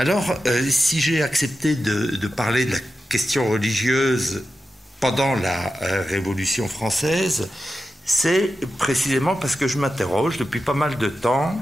Alors, euh, si j'ai accepté de, parler de la question religieuse pendant la euh, Révolution française, c'est précisément parce que je m'interroge depuis pas mal de temps,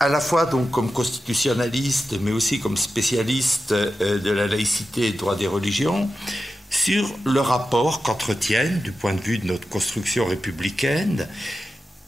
à la fois donc comme constitutionnaliste, mais aussi comme spécialiste euh, de la laïcité et des droits des religions, sur le rapport qu'entretiennent, du point de vue de notre construction républicaine,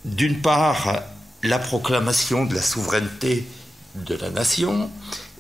d'une part la proclamation de la souveraineté de la nation,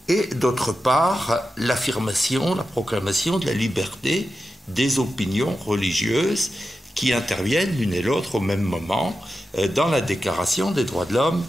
et d'autre part l'affirmation, la proclamation de la liberté des opinions religieuses qui interviennent l'une et l'autre au même moment euh, dans la Déclaration des droits de l'homme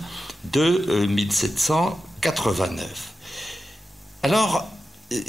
de 1789. Euh, Alors, euh,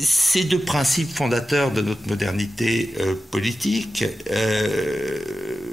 ces deux principes fondateurs de notre modernité politique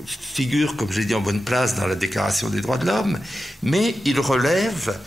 figurent, comme j'ai dit, en bonne place dans la Déclaration des droits de l'homme, mais ils relèvent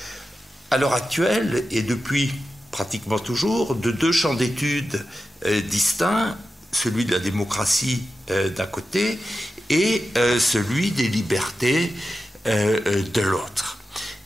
à l'heure actuelle et depuis pratiquement toujours de deux champs d'études euh, distincts, celui de la démocratie euh, d'un côté et euh, celui des libertés de l'autre.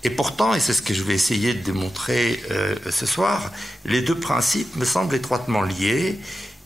Et pourtant, et c'est ce que je vais essayer de démontrer ce soir, les deux principes me semblent étroitement liés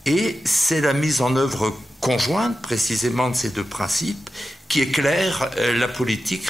et c'est la mise en œuvre conjointe précisément de ces deux principes qui éclaire la politique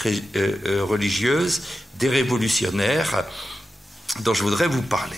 religieuse des révolutionnaires dont je voudrais vous parler.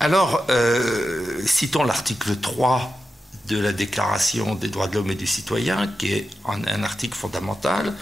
Alors, euh, citons l'article 3 de la Déclaration des droits de l'homme et du citoyen, qui est un, article fondamental.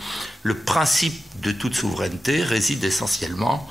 Le principe de toute souveraineté réside essentiellement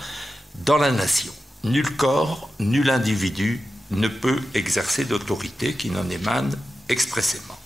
dans la nation. Nul corps, nul individu ne peut exercer d'autorité qui n'en émane expressément.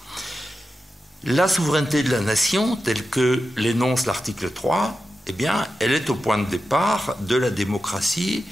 La souveraineté de la nation, telle que l'énonce l'article 3, eh bien, elle est au point de départ de la démocratie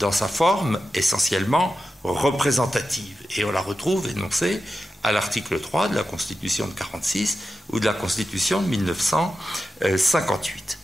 dans sa forme essentiellement représentative. Et on la retrouve énoncée à l'article 3 de la Constitution de 46 ou de la Constitution de 1958.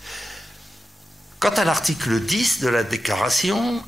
Quant à l'article 10 de la Déclaration,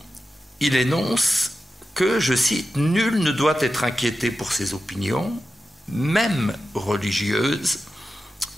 il énonce que, je cite, Nul ne doit être inquiété pour ses opinions, même religieuses,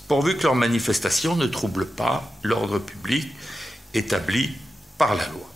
pourvu que leurs manifestations ne troublent pas l'ordre public établi par la loi.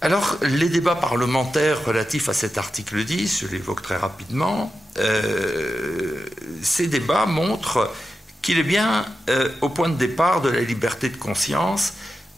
Alors, les débats parlementaires relatifs à cet article 10, je l'évoque très rapidement, euh, ces débats montrent qu'il est bien euh, au point de départ de la liberté de conscience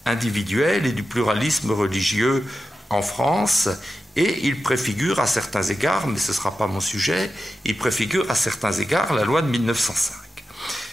individuelle et du pluralisme religieux en France, et il préfigure à certains égards, mais ce ne sera pas mon sujet, il préfigure à certains égards la loi de 1905.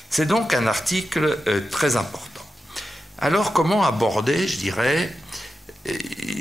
C'est donc un article euh, très important. Alors comment aborder, je dirais, euh,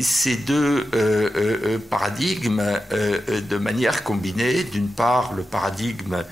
ces deux euh, paradigmes de manière combinée? D'une part, le paradigme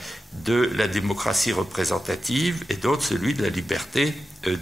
de la démocratie représentative et d'autre, celui de la liberté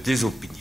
des opinions.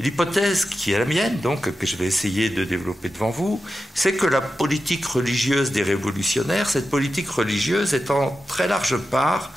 L'hypothèse qui est la mienne, donc, que je vais essayer de développer devant vous, c'est que la politique religieuse des révolutionnaires, cette politique religieuse est en très large part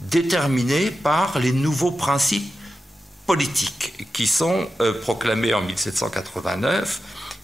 déterminé par les nouveaux principes politiques qui sont euh, proclamés en 1789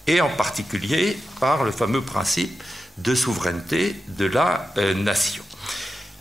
et en particulier par le fameux principe de souveraineté de la euh, nation.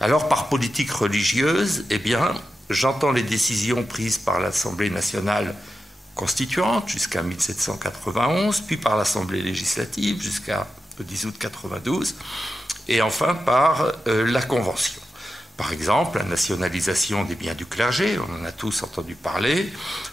Alors par politique religieuse, eh bien, j'entends les décisions prises par l'Assemblée nationale constituante jusqu'à 1791, puis par l'Assemblée législative jusqu'à 10 août 92, et enfin par euh, la Convention. Par exemple, la nationalisation des biens du clergé, on en a tous entendu parler,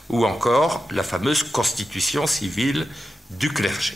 ou encore la fameuse constitution civile du clergé.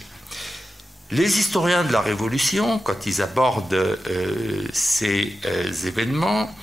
Les historiens de la Révolution, quand ils abordent euh, ces euh, événements,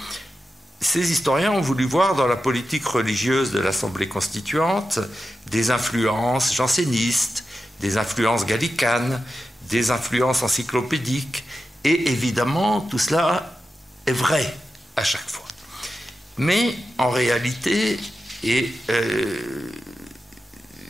ces historiens ont voulu voir dans la politique religieuse de l'Assemblée constituante des influences jansénistes, des influences gallicanes, des influences encyclopédiques, et évidemment tout cela est vrai à chaque fois. Mais en réalité, et euh,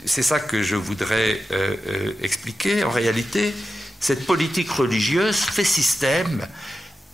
c'est ça que je voudrais euh, euh, expliquer, en réalité, cette politique religieuse fait système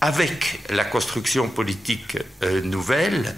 avec la construction politique nouvelle,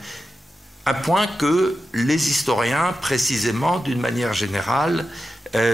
à point que les historiens, précisément d'une manière générale,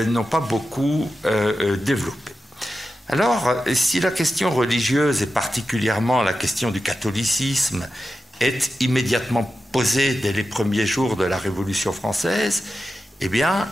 n'ont pas beaucoup développé. Alors, si la question religieuse et particulièrement la question du catholicisme est immédiatement posée dès les premiers jours de la Révolution française, eh bien,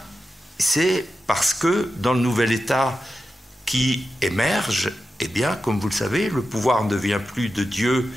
c'est parce que dans le nouvel État qui émerge, eh comme vous le savez, le pouvoir ne vient plus de Dieu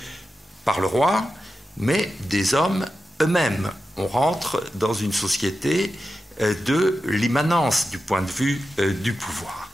par le roi, mais des hommes eux-mêmes. On rentre dans une société euh, de l'immanence du point de vue euh, du pouvoir.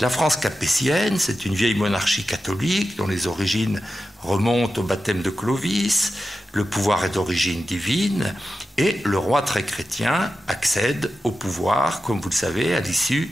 La France capétienne, c'est une vieille monarchie catholique dont les origines remontent au baptême de Clovis, le pouvoir est d'origine divine, et le roi très chrétien accède au pouvoir, comme vous le savez, à l'issue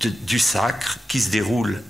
du sacre qui se déroule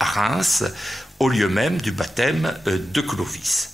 à Reims, au lieu même du baptême euh, de Clovis.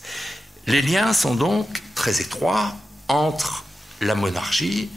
Les liens sont donc très étroits entre la monarchie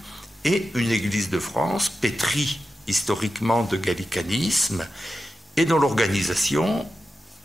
et une Église de France pétrie historiquement de gallicanisme et dont l'organisation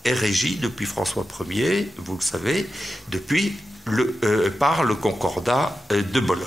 est régie depuis François Ier, vous le savez, depuis euh, par le Concordat euh, de Bologne.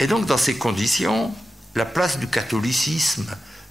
Et donc dans ces conditions, la place du catholicisme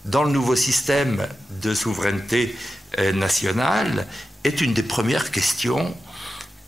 dans le nouveau système de souveraineté euh, nationale est une des premières questions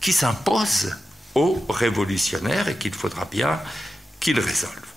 qui s'impose aux révolutionnaires et qu'il faudra bien qu'ils résolvent.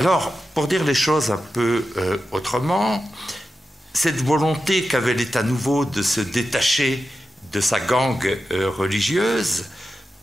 Alors, pour dire les choses un peu euh, autrement, cette volonté qu'avait l'État nouveau de se détacher de sa gangue euh, religieuse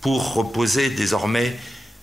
pour reposer désormais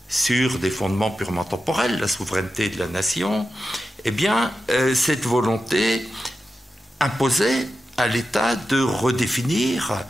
sur des fondements purement temporels, la souveraineté de la nation, eh bien, euh, cette volonté imposait à l'État de redéfinir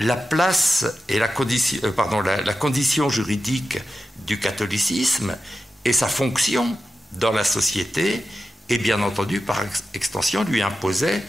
la place et la condition, pardon, la, condition juridique du catholicisme et sa fonction dans la société, et bien entendu, par extension, lui imposait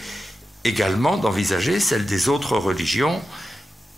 également d'envisager celle des autres religions,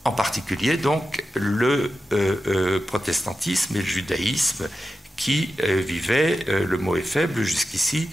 en particulier donc le euh, euh, protestantisme et le judaïsme qui vivaient, le mot est faible jusqu'ici,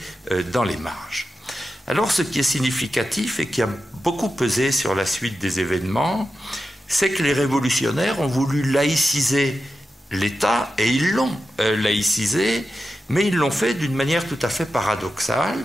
dans les marges. Alors ce qui est significatif et qui a beaucoup pesé sur la suite des événements, c'est que les révolutionnaires ont voulu laïciser l'État, et ils l'ont euh, laïcisé, mais ils l'ont fait d'une manière tout à fait paradoxale,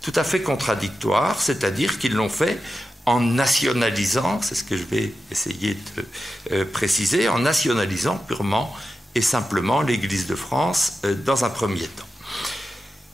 tout à fait contradictoire, c'est-à-dire qu'ils l'ont fait en nationalisant, c'est ce que je vais essayer de euh, préciser, en nationalisant purement et simplement l'Église de France euh, dans un premier temps.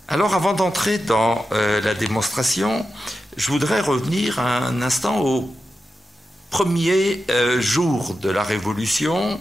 Alors avant d'entrer dans euh, la démonstration, je voudrais revenir un instant au premier jour de la Révolution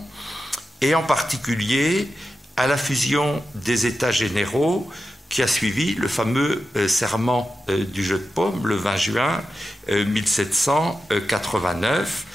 et en particulier à la fusion des États généraux qui a suivi le fameux euh, serment du jeu de paume le 20 juin 1789,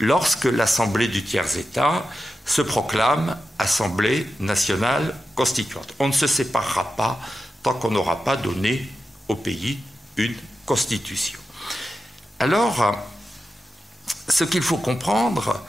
lorsque l'Assemblée du tiers-État se proclame Assemblée nationale constituante. On ne se séparera pas tant qu'on n'aura pas donné au pays une constitution. Alors, ce qu'il faut comprendre,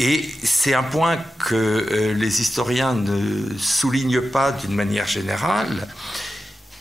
et c'est un point que euh, les historiens ne soulignent pas d'une manière générale,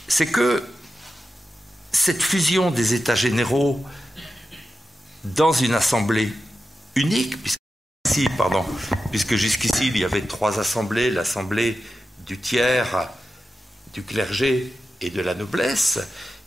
c'est que cette fusion des États généraux dans une assemblée unique, puisque, jusqu'ici il y avait trois assemblées, l'assemblée du tiers, du clergé et de la noblesse,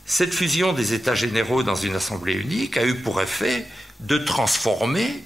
cette fusion des États généraux dans une assemblée unique a eu pour effet de transformer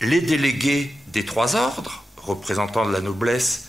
les délégués des trois ordres, représentants de la noblesse,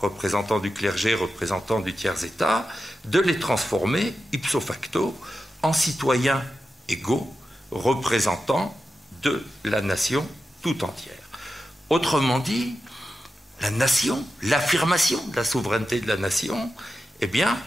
représentants du clergé, représentants du tiers-État, de les transformer ipso facto en citoyens égaux, représentants de la nation tout entière. Autrement dit, la nation, l'affirmation de la souveraineté de la nation, eh bien,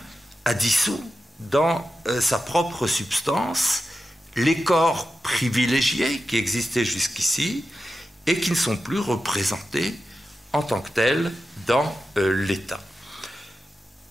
a dissous dans euh, sa propre substance les corps privilégiés qui existaient jusqu'ici et qui ne sont plus représentés en tant que tels dans euh, l'État.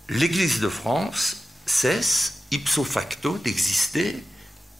L'Église de France cesse ipso facto d'exister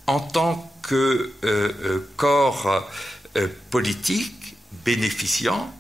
en tant que euh, corps politique bénéficiant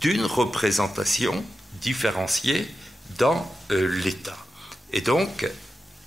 d'une représentation différenciée dans euh, l'État, et donc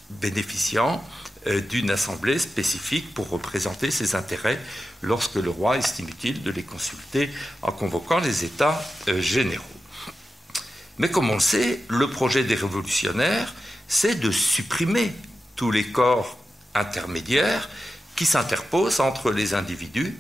bénéficiant euh, d'une assemblée spécifique pour représenter ses intérêts lorsque le roi estime utile de les consulter en convoquant les États euh, généraux. Mais comme on le sait, le projet des révolutionnaires, c'est de supprimer tous les corps intermédiaires qui s'interposent entre les individus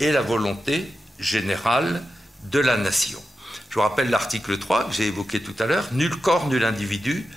et la volonté générale de la nation. Je vous rappelle l'article 3 que j'ai évoqué tout à l'heure. Nul corps, nul individu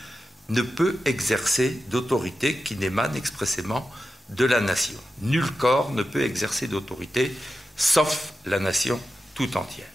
ne peut exercer d'autorité qui n'émane expressément de la nation. Nul corps ne peut exercer d'autorité sauf la nation tout entière.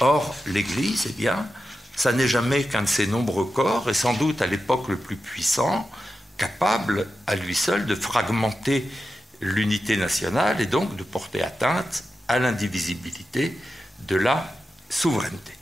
Or, l'Église, eh bien, ça n'est jamais qu'un de ces nombreux corps, et sans doute à l'époque le plus puissant, capable à lui seul de fragmenter l'unité nationale et donc de porter atteinte à l'indivisibilité de la souveraineté.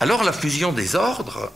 Alors la fusion des ordres,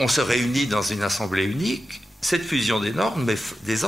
on se réunit dans une assemblée unique, cette fusion des, ordres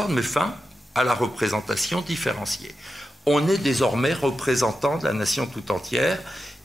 met fin à la représentation différenciée. On est désormais représentant de la nation tout entière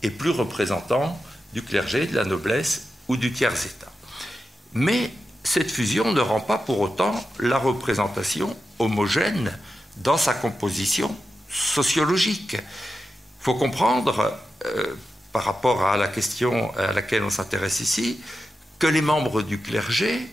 et plus représentant du clergé, de la noblesse ou du tiers-État. Mais cette fusion ne rend pas pour autant la représentation homogène dans sa composition sociologique. Il faut comprendre, euh, par rapport à la question à laquelle on s'intéresse ici, que les membres du clergé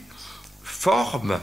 forment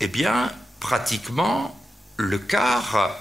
eh bien, pratiquement le quart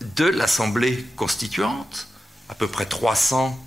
de l'Assemblée constituante, à peu près 300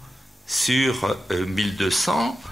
sur 1200, euh,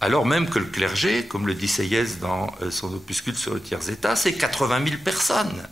alors même que le clergé, comme le dit Seyès dans euh, son opuscule sur le tiers-État, c'est 80 000 personnes.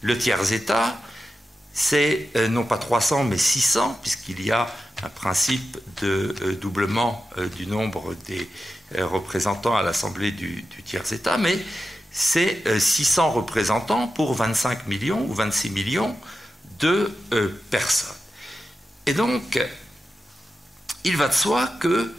Le tiers-État, c'est euh, non pas 300 mais 600, puisqu'il y a un principe de doublement du nombre des représentants à l'Assemblée du, tiers-État, mais c'est 600 représentants pour 25 millions ou 26 millions de personnes. Et donc, il va de soi que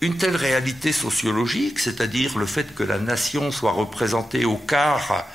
une telle réalité sociologique, c'est-à-dire le fait que la nation soit représentée au quart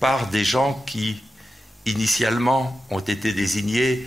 par des gens qui, initialement, ont été désignés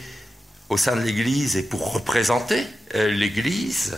au sein de l'Église et pour représenter euh, l'Église, euh,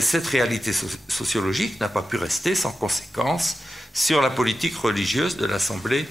cette réalité sociologique n'a pas pu rester sans conséquence sur la politique religieuse de l'Assemblée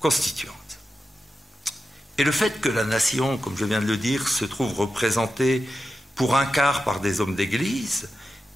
constituante. Et le fait que la nation, comme je viens de le dire, se trouve représentée pour un quart par des hommes d'Église,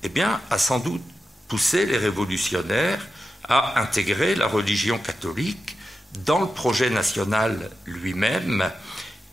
eh bien, a sans doute poussé les révolutionnaires à intégrer la religion catholique dans le projet national lui-même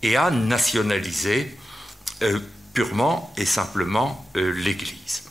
et à nationaliser euh, purement et simplement euh, l'Église.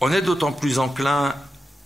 On est d'autant plus enclin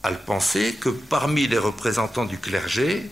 à le penser que parmi les représentants du clergé,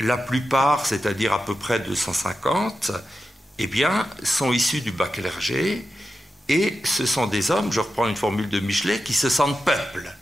la plupart, c'est-à-dire à peu près 250, eh bien, sont issus du bas clergé et ce sont des hommes, je reprends une formule de Michelet, qui se sentent peuple.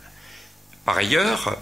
Par ailleurs,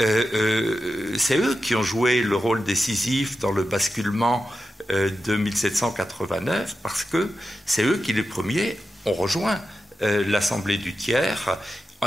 euh, euh, c'est eux qui ont joué le rôle décisif dans le basculement de 1789, parce que c'est eux qui, les premiers, ont rejoint l'Assemblée du tiers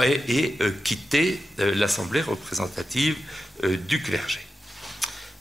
et, et quitté l'Assemblée représentative du clergé.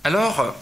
Alors,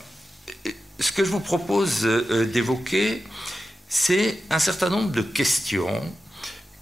ce que je vous propose d'évoquer, c'est un certain nombre de questions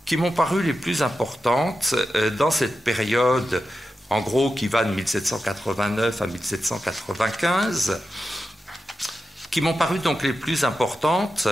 qui m'ont paru les plus importantes euh, dans cette période, en gros, qui va de 1789 à 1795, qui m'ont paru donc les plus importantes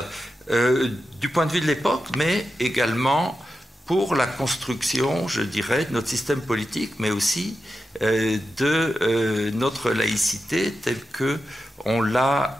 euh, du point de vue de l'époque, mais également pour la construction, je dirais, de notre système politique, mais aussi euh, de notre laïcité telle que on la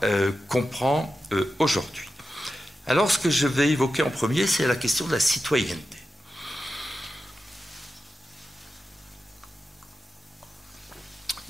comprend aujourd'hui. Alors ce que je vais évoquer en premier, c'est la question de la citoyenneté.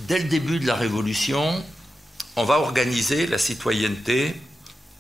Dès le début de la Révolution, on va organiser la citoyenneté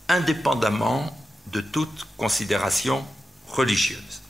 indépendamment de toute considération religieuse.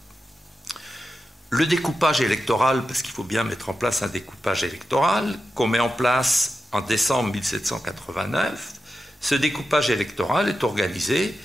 Le découpage électoral, parce qu'il faut bien mettre en place un découpage électoral, qu'on met en place en décembre 1789, ce découpage électoral est organisé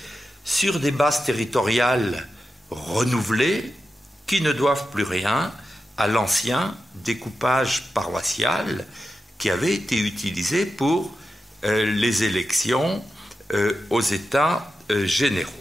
sur des bases territoriales renouvelées qui ne doivent plus rien à l'ancien découpage paroissial qui avait été utilisé pour les élections euh, aux États euh, généraux.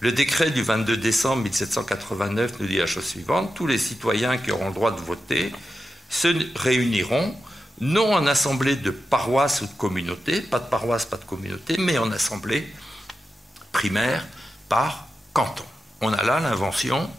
Le décret du 22 décembre 1789 nous dit la chose suivante, tous les citoyens qui auront le droit de voter se réuniront non en assemblée de paroisse ou de communauté, pas de paroisse, pas de communauté, mais en assemblée primaire par canton. On a là l'invention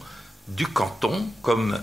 du canton comme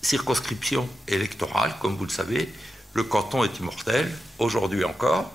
circonscription électorale, comme vous le savez. Le canton est immortel, aujourd'hui encore.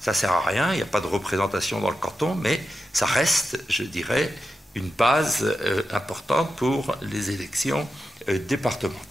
Ça sert à rien, il n'y a pas de représentation dans le canton, mais ça reste, je dirais, une base euh, importante pour les élections euh, départementales.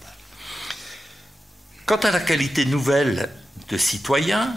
Quant à la qualité nouvelle de citoyen,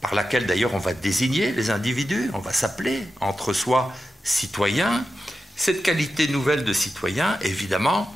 par laquelle d'ailleurs on va désigner les individus, on va s'appeler entre soi citoyen, cette qualité nouvelle de citoyen, évidemment,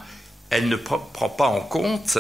elle ne prend pas en compte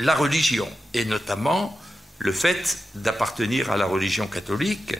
la religion, et notamment le fait d'appartenir à la religion catholique,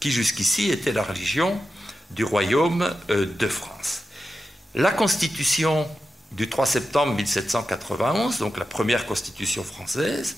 qui jusqu'ici était la religion du royaume euh, de France. La constitution du 3 septembre 1791, donc la première constitution française,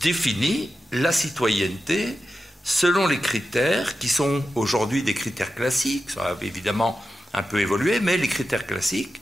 définit la citoyenneté selon les critères qui sont aujourd'hui des critères classiques, ça a évidemment un peu évolué, mais les critères classiques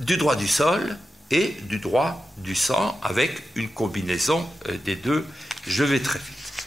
du droit du sol et du droit du sang avec une combinaison euh, des deux. Je vais très vite.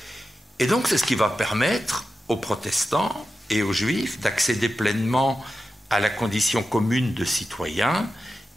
Et donc c'est ce qui va permettre aux protestants et aux juifs d'accéder pleinement à la condition commune de citoyens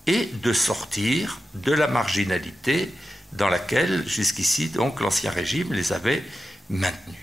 et de sortir de la marginalité dans laquelle jusqu'ici donc l'ancien régime les avait maintenus.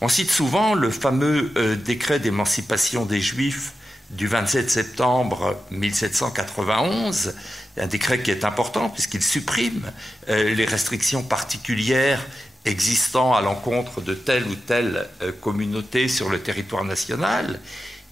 On cite souvent le fameux euh, décret d'émancipation des juifs du 27 septembre 1791, un décret qui est important puisqu'il supprime euh, les restrictions particulières existant à l'encontre de telle ou telle euh, communauté sur le territoire national.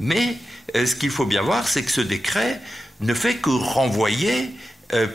Mais euh, ce qu'il faut bien voir, c'est que ce décret ne fait que renvoyer,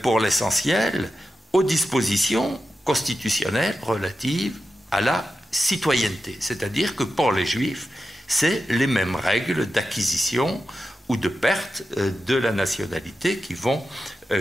pour l'essentiel, aux dispositions constitutionnelles relatives à la citoyenneté. C'est-à-dire que pour les juifs, c'est les mêmes règles d'acquisition ou de perte de la nationalité qui vont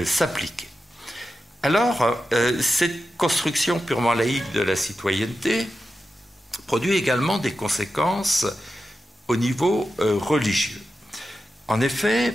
s'appliquer. Alors, euh, cette construction purement laïque de la citoyenneté produit également des conséquences au niveau religieux. En effet,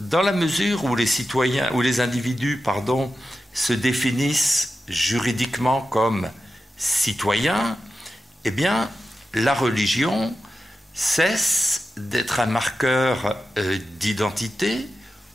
dans la mesure où les citoyens, les individus, se définissent juridiquement comme citoyens, eh bien, la religion cesse d'être un marqueur euh, d'identité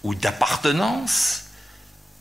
ou d'appartenance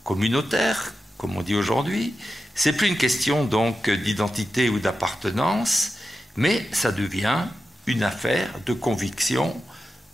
communautaire, comme on dit aujourd'hui. C'est plus une question donc d'identité ou d'appartenance, mais ça devient une affaire de conviction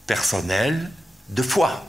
personnelle, de foi.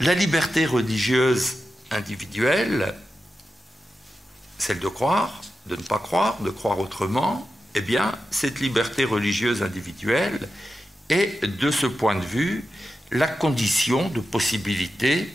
La liberté religieuse individuelle, celle de croire, de ne pas croire, de croire autrement, eh bien, cette liberté religieuse individuelle est, de ce point de vue, la condition de possibilité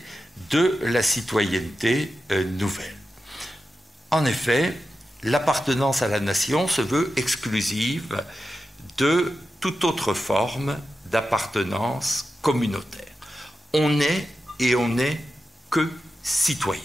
de la citoyenneté euh, nouvelle. En effet, l'appartenance à la nation se veut exclusive de toute autre forme d'appartenance communautaire. On est et on n'est que citoyen.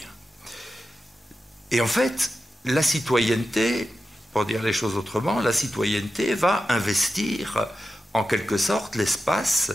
Et en fait, la citoyenneté pour dire les choses autrement, la citoyenneté va investir en quelque sorte l'espace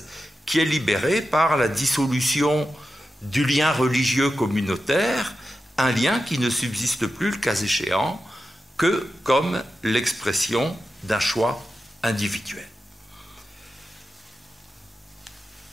qui est libéré par la dissolution du lien religieux communautaire, un lien qui ne subsiste plus, le cas échéant, que comme l'expression d'un choix individuel.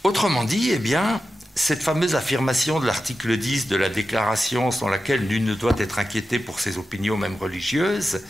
Autrement dit, eh bien, cette fameuse affirmation de l'article 10 de la Déclaration, sans laquelle nul ne doit être inquiété pour ses opinions, même religieuses,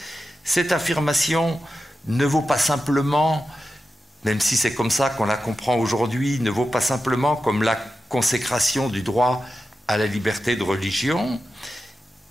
cette affirmation ne vaut pas simplement, même si c'est comme ça qu'on la comprend aujourd'hui, ne vaut pas simplement comme la consécration du droit à la liberté de religion,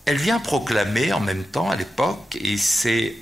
elle vient proclamer en même temps à l'époque, et c'est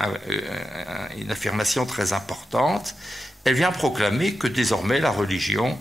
une affirmation très importante, elle vient proclamer que désormais la religion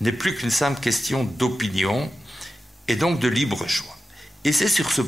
n'est plus qu'une simple question d'opinion et donc de libre choix. Et c'est sur ce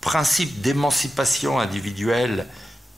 principe d'émancipation individuelle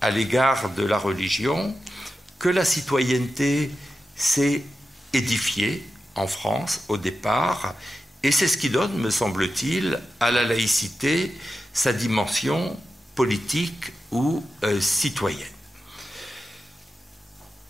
à l'égard de la religion que la citoyenneté s'est édifiée en France au départ, et c'est ce qui donne, me semble-t-il, à la laïcité sa dimension politique ou euh, citoyenne.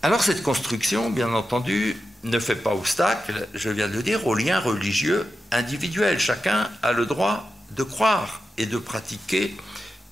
Alors cette construction, bien entendu, ne fait pas obstacle, je viens de le dire, au lien religieux individuel. Chacun a le droit de croire et de pratiquer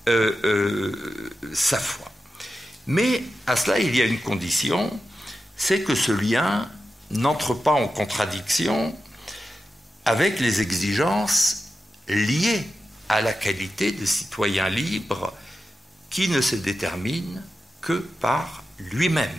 euh, euh, sa foi. Mais à cela, il y a une condition, c'est que ce lien n'entre pas en contradiction avec les exigences liées à la qualité de citoyen libre qui ne se détermine que par lui-même.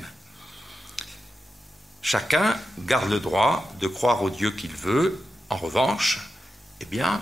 Chacun garde le droit de croire au Dieu qu'il veut. En revanche, eh bien,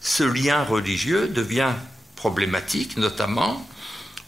ce lien religieux devient problématique, notamment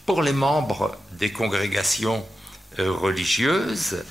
pour les membres des congrégations euh, religieuses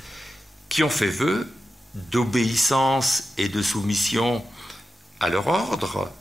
qui ont fait vœu d'obéissance et de soumission à leur ordre,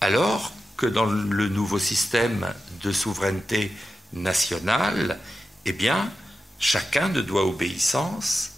alors que dans le nouveau système de souveraineté nationale, eh bien, chacun ne doit obéissance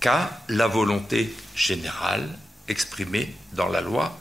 qu'à la volonté générale exprimée dans la loi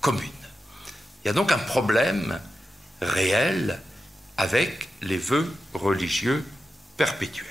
commune. Il y a donc un problème réel avec les vœux religieux perpétuels.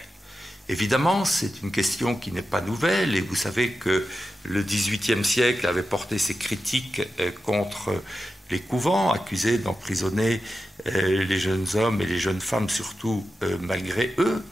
Évidemment, c'est une question qui n'est pas nouvelle, et vous savez que le XVIIIe siècle avait porté ses critiques euh, contre les couvents, accusés d'emprisonner euh, les jeunes hommes et les jeunes femmes, surtout euh, malgré eux.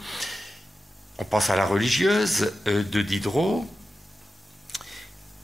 On pense à la religieuse de Diderot.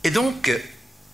Et donc,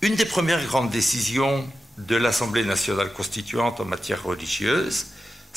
une des premières grandes décisions de l'Assemblée nationale constituante en matière religieuse,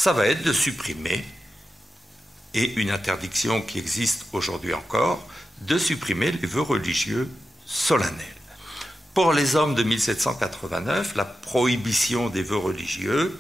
ça va être de supprimer, et une interdiction qui existe aujourd'hui encore, de supprimer les vœux religieux solennels. Pour les hommes de 1789, la prohibition des vœux religieux,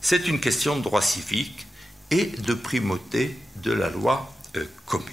c'est une question de droit civique et de primauté de la loi euh, commune.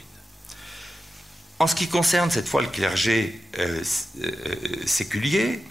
En ce qui concerne cette fois le clergé euh, euh, séculier,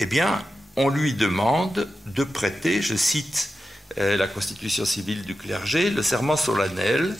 eh bien, on lui demande de prêter, je cite la constitution civile du clergé, le serment solennel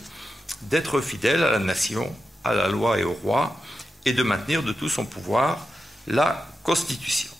d'être fidèle à la nation, à la loi et au roi, et de maintenir de tout son pouvoir la Constitution.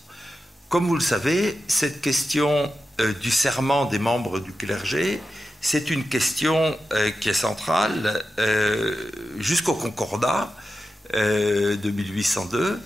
Comme vous le savez, cette question euh, du serment des membres du clergé, c'est une question euh, qui est centrale euh, jusqu'au Concordat de 1802,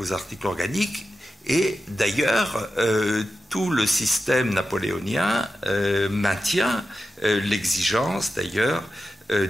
aux articles organiques, et d'ailleurs, tout le système napoléonien maintient l'exigence d'ailleurs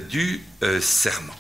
du serment.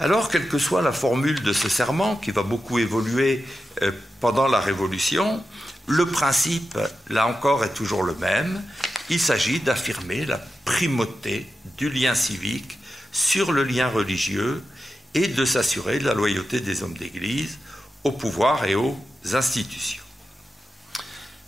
Alors, quelle que soit la formule de ce serment, qui va beaucoup évoluer euh, pendant la Révolution, le principe, là encore, est toujours le même. Il s'agit d'affirmer la primauté du lien civique sur le lien religieux et de s'assurer de la loyauté des hommes d'Église au pouvoir et aux institutions.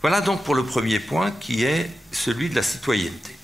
Voilà donc pour le premier point qui est celui de la citoyenneté.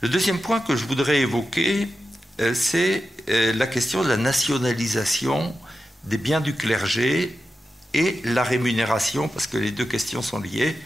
Le deuxième point que je voudrais évoquer, euh, c'est euh, la question de la nationalisation des biens du clergé et la rémunération, parce que les deux questions sont liées,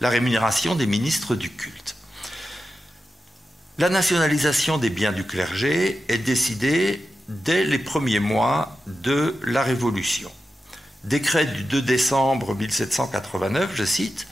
la rémunération des ministres du culte. La nationalisation des biens du clergé est décidée dès les premiers mois de la Révolution. Décret du 2 décembre 1789, je cite,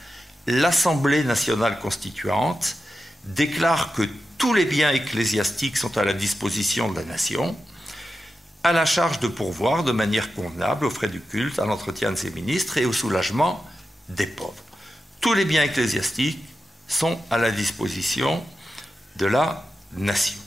L'Assemblée nationale constituante déclare que tous les biens ecclésiastiques sont à la disposition de la nation, à la charge de pourvoir de manière convenable aux frais du culte, à l'entretien de ses ministres et au soulagement des pauvres. Tous les biens ecclésiastiques sont à la disposition de la nation.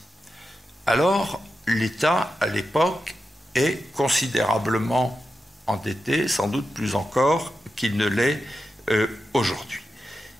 Alors, l'État, à l'époque, est considérablement endetté, sans doute plus encore qu'il ne l'est euh, aujourd'hui.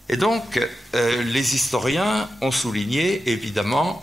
Et donc, euh, les historiens ont souligné évidemment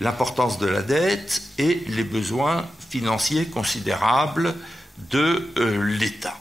l'importance de la dette et les besoins financiers considérables de euh, l'État.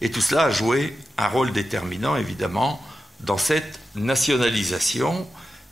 Et tout cela a joué un rôle déterminant, évidemment, dans cette nationalisation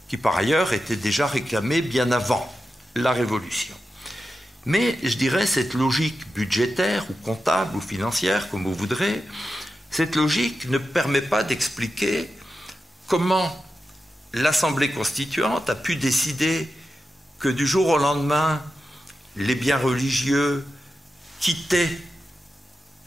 qui, par ailleurs, était déjà réclamée bien avant la Révolution. Mais je dirais cette logique budgétaire ou comptable ou financière, comme vous voudrez, cette logique ne permet pas d'expliquer comment l'Assemblée constituante a pu décider que du jour au lendemain, les biens religieux quittaient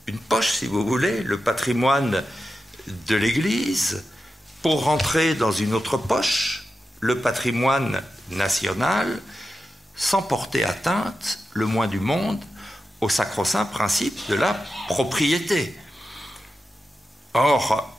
une poche, si vous voulez, le patrimoine de l'Église, pour rentrer dans une autre poche, le patrimoine national, sans porter atteinte, le moins du monde, au sacro-saint principe de la propriété. Or,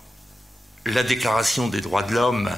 la Déclaration des droits de l'homme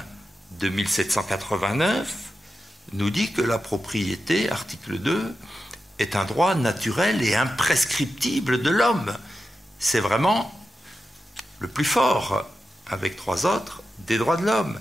de 1789 nous dit que la propriété, article 2, est un droit naturel et imprescriptible de l'homme. C'est vraiment le plus fort, avec trois autres, des droits de l'homme.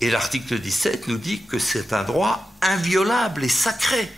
Et l'article 17 nous dit que c'est un droit inviolable et sacré.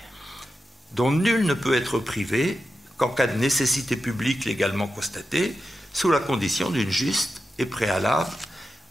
Dont nul ne peut être privé qu'en cas de nécessité publique légalement constatée, sous la condition d'une juste et préalable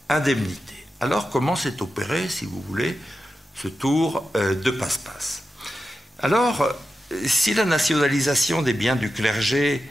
indemnité. Alors comment s'est opéré, si vous voulez, ce tour euh, de passe-passe? Alors, si la nationalisation des biens du clergé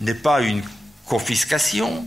n'est pas une confiscation,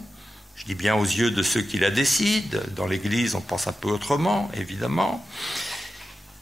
je dis bien aux yeux de ceux qui la décident, dans l'Église on pense un peu autrement, évidemment,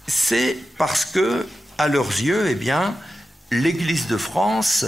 c'est parce que, à leurs yeux, eh bien, l'Église de France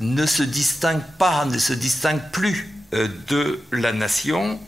ne se distingue pas, ne se distingue plus euh, de la nation,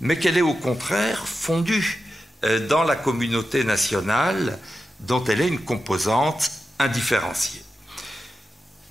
mais qu'elle est au contraire fondue euh, dans la communauté nationale dont elle est une composante indifférenciée.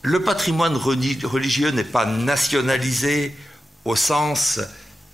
Le patrimoine religieux n'est pas nationalisé au sens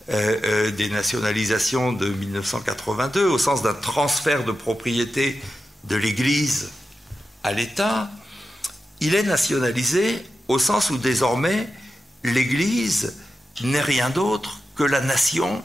euh, des nationalisations de 1982, au sens d'un transfert de propriété de l'Église à l'État, il est nationalisé au sens où désormais l'Église n'est rien d'autre que la nation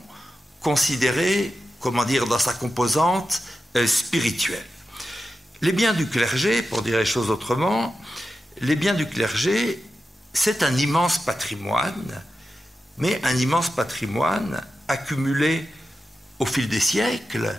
considérée, comment dire, dans sa composante euh, spirituelle. Les biens du clergé, pour dire les choses autrement, les biens du clergé, c'est un immense patrimoine, mais un immense patrimoine accumulé au fil des siècles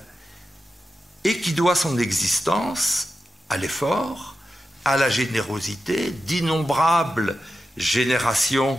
et qui doit son existence à l'effort, à la générosité d'innombrables générations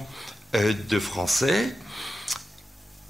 euh, de Français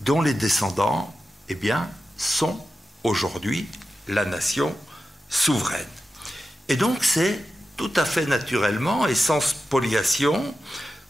dont les descendants eh bien, sont aujourd'hui la nation souveraine. Et donc c'est tout à fait naturellement et sans spoliation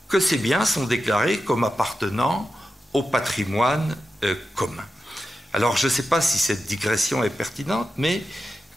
que ces biens sont déclarés comme appartenant au patrimoine euh, commun. Alors je ne sais pas si cette digression est pertinente, mais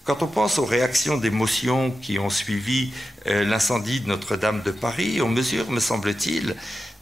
quand on pense aux réactions d'émotion qui ont suivi euh, l'incendie de Notre-Dame de Paris, on mesure, me semble-t-il,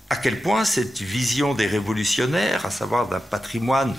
à quel point cette vision des révolutionnaires, à savoir d'un patrimoine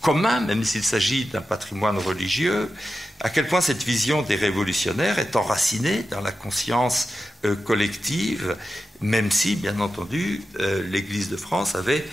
commun, même s'il s'agit d'un patrimoine religieux, à quel point cette vision des révolutionnaires est enracinée dans la conscience euh, collective, même si, bien entendu, euh, l'Église de France avait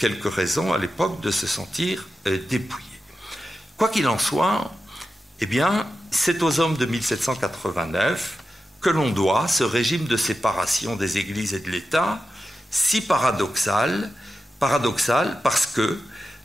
quelques raisons à l'époque de se sentir dépouillée. Quoi qu'il en soit, eh bien, c'est aux hommes de 1789 que l'on doit ce régime de séparation des églises et de l'État, si paradoxal, paradoxal parce que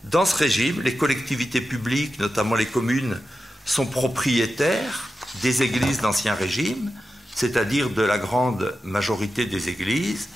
dans ce régime, les collectivités publiques, notamment les communes, sont propriétaires des églises d'Ancien Régime, c'est-à-dire de la grande majorité des églises,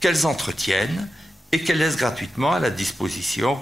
qu'elles entretiennent et qu'elles laissent gratuitement à la disposition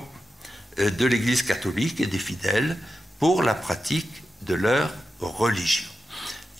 euh, de l'Église catholique et des fidèles pour la pratique de leur religion.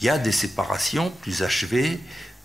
Il y a des séparations plus achevées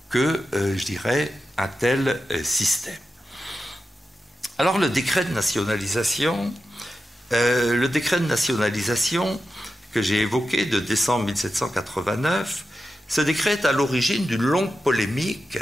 que, euh, je dirais, un tel euh, système. Alors le décret de nationalisation, euh, le décret de nationalisation que j'ai évoqué de décembre 1789, ce décret est à l'origine d'une longue polémique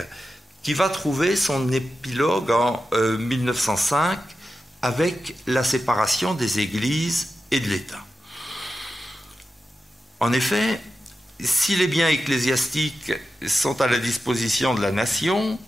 qui va trouver son épilogue en 1905 avec la séparation des églises et de l'État. En effet, si les biens ecclésiastiques sont à la disposition de la nation,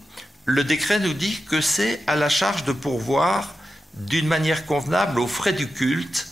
le décret nous dit que c'est à la charge de pourvoir d'une manière convenable aux frais du culte,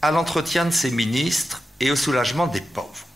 à l'entretien de ses ministres et au soulagement des pauvres.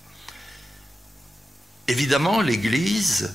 Évidemment, l'Église,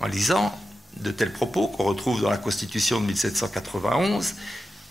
en lisant de tels propos qu'on retrouve dans la Constitution de 1791,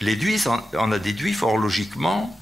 l'Église en a déduit fort logiquement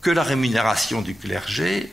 que la rémunération du clergé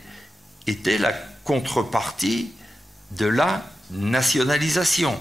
était la contrepartie de la nationalisation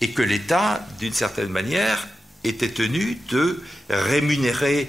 et que l'État, d'une certaine manière, était tenu de rémunérer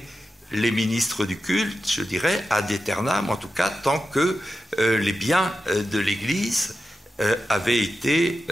les ministres du culte, je dirais, ad aeternam, en tout cas tant que euh, les biens euh, de l'Église euh, avaient été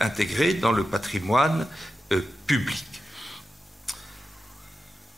intégrés dans le patrimoine public.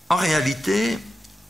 En réalité,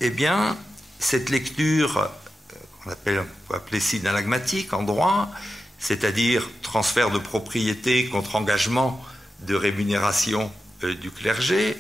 eh bien, cette lecture, euh, qu'on appelle, on peut appeler synalagmatique en droit, c'est-à-dire transfert de propriété contre engagement de rémunération euh, du clergé,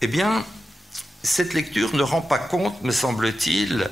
eh bien, cette lecture ne rend pas compte, me semble-t-il,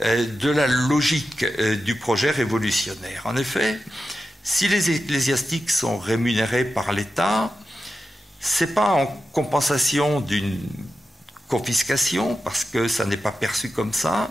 euh, de la logique du projet révolutionnaire. En effet, si les ecclésiastiques sont rémunérés par l'État, c'est pas en compensation d'une confiscation, parce que ça n'est pas perçu comme ça,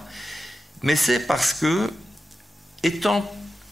mais c'est parce que, étant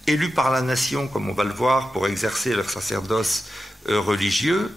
élus par la nation, comme on va le voir, pour exercer leur sacerdoce euh, religieux,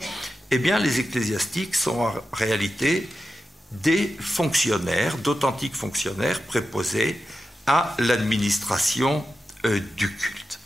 eh bien, les ecclésiastiques sont en réalité des fonctionnaires, d'authentiques fonctionnaires préposés à l'administration euh, du culte.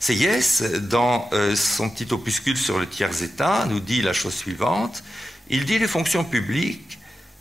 Seyès, dans euh, son petit opuscule sur le tiers-État, nous dit la chose suivante. Il dit les fonctions publiques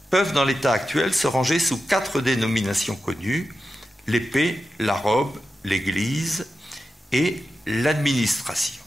peuvent dans l'état actuel se ranger sous quatre dénominations connues, l'épée, la robe, l'Église et l'administration.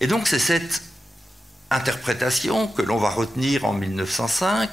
Et donc c'est cette interprétation que l'on va retenir en 1905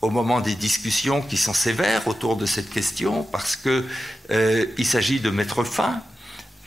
au moment des discussions qui sont sévères autour de cette question parce qu'il euh, s'agit de mettre fin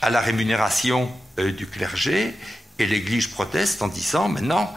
à la rémunération euh, du clergé et l'Église proteste en disant maintenant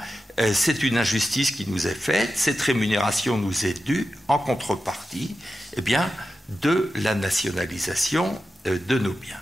c'est une injustice qui nous est faite, cette rémunération nous est due en contrepartie eh bien, de la nationalisation de nos biens.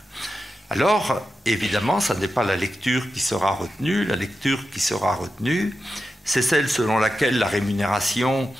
Alors, évidemment, ce n'est pas la lecture qui sera retenue. La lecture qui sera retenue, c'est celle selon laquelle la rémunération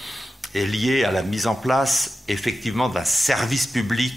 est liée à la mise en place effectivement d'un service public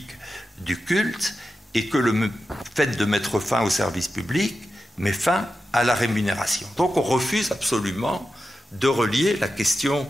du culte et que le fait de mettre fin au service public met fin à la rémunération. Donc on refuse absolument de relier la question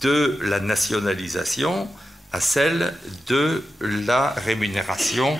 de la nationalisation à celle de la rémunération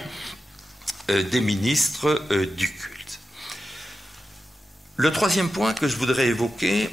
euh, des ministres euh, du culte. Le troisième point que je voudrais évoquer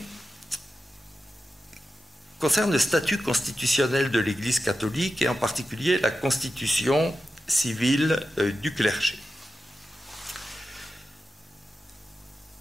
concerne le statut constitutionnel de l'Église catholique et en particulier la constitution civile euh, du clergé.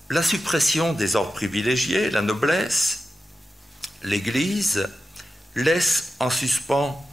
La suppression des ordres privilégiés, la noblesse, l'Église laisse en suspens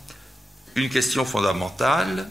une question fondamentale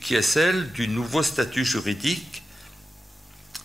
qui est celle du nouveau statut juridique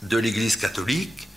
de l'Église catholique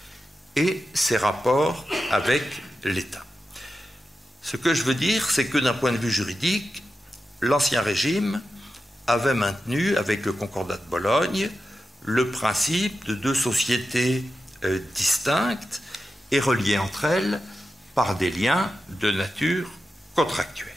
et ses rapports avec l'État. Ce que je veux dire, c'est que d'un point de vue juridique, l'Ancien Régime avait maintenu, avec le Concordat de Bologne, le principe de deux sociétés euh, distinctes et reliées entre elles par des liens de nature contractuelle.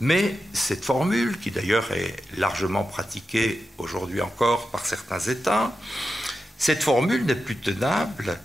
Mais cette formule, qui d'ailleurs est largement pratiquée aujourd'hui encore par certains États, cette formule n'est plus tenable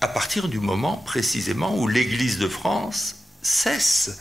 à partir du moment précisément où l'Église de France cesse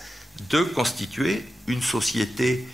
de constituer une société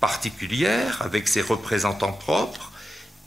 particulière avec ses représentants propres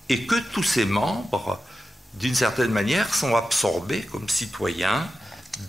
et que tous ses membres, d'une certaine manière, sont absorbés comme citoyens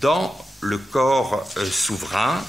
dans le corps euh, souverain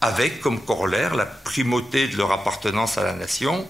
avec comme corollaire la primauté de leur appartenance à la nation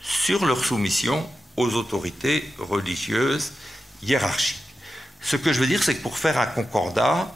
sur leur soumission aux autorités religieuses hiérarchiques. Ce que je veux dire, c'est que pour faire un concordat,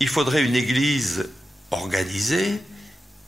il faudrait une Église organisée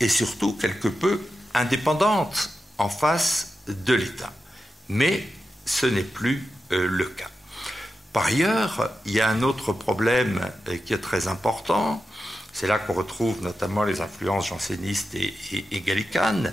et surtout quelque peu indépendante en face de l'État. Mais ce n'est plus euh, le cas. Par ailleurs, il y a un autre problème euh, qui est très important, c'est là qu'on retrouve notamment les influences jansénistes et, gallicanes,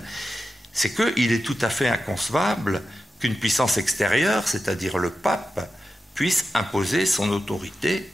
c'est qu'il est tout à fait inconcevable qu'une puissance extérieure, c'est-à-dire le pape, puisse imposer son autorité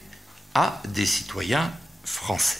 à des citoyens français.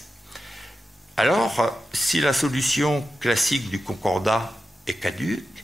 Alors, si la solution classique du concordat est caduque,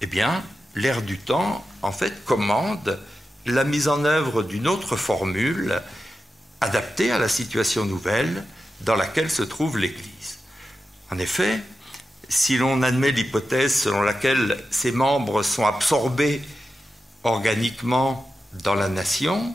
eh bien, l'ère du temps, en fait, commande la mise en œuvre d'une autre formule adaptée à la situation nouvelle, dans laquelle se trouve l'Église. En effet, si l'on admet l'hypothèse selon laquelle ses membres sont absorbés organiquement dans la nation,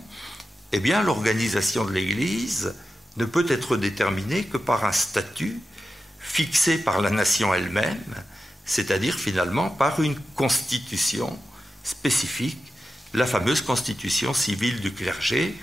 eh bien l'organisation de l'Église ne peut être déterminée que par un statut fixé par la nation elle-même, c'est-à-dire finalement par une constitution spécifique, la fameuse constitution civile du clergé,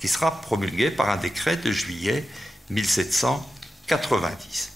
qui sera promulguée par un décret de juillet 1790.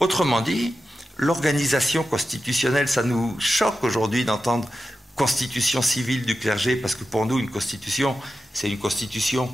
Autrement dit, l'organisation constitutionnelle, ça nous choque aujourd'hui d'entendre constitution civile du clergé, parce que pour nous, une constitution, c'est une constitution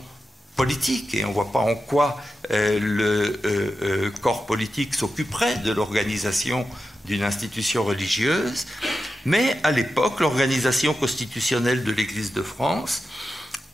politique, et on ne voit pas en quoi euh, le euh, euh, corps politique s'occuperait de l'organisation d'une institution religieuse, mais à l'époque, l'organisation constitutionnelle de l'Église de France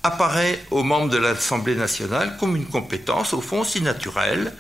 apparaît aux membres de l'Assemblée nationale comme une compétence au fond si naturelle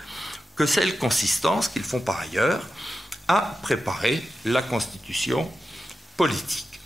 que celle consistant, ce qu'ils font par ailleurs, à préparer la Constitution politique.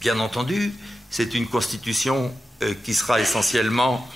Bien entendu, c'est une constitution euh, qui sera essentiellement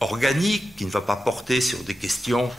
organique, qui ne va pas porter sur des questions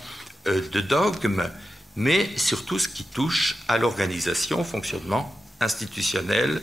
euh, de dogme, mais sur tout ce qui touche à l'organisation, au fonctionnement institutionnel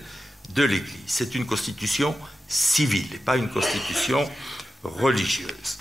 de l'Église. C'est une constitution civile et pas une constitution religieuse.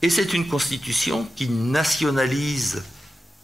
Et c'est une constitution qui nationalise,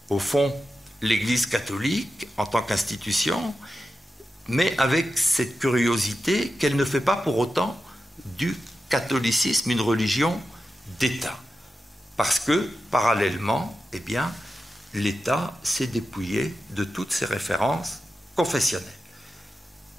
au fond, l'Église catholique en tant qu'institution, mais avec cette curiosité qu'elle ne fait pas pour autant du catholicisme une religion d'État. Parce que, parallèlement, eh bien, l'État s'est dépouillé de toutes ses références confessionnelles.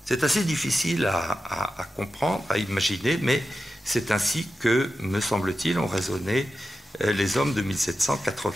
C'est assez difficile à, comprendre, à imaginer, mais c'est ainsi que, me semble-t-il, ont raisonné euh, les hommes de 1780.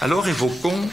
Alors évoquons,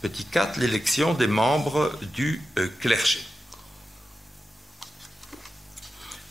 petit 4, l'élection des membres du euh, clergé.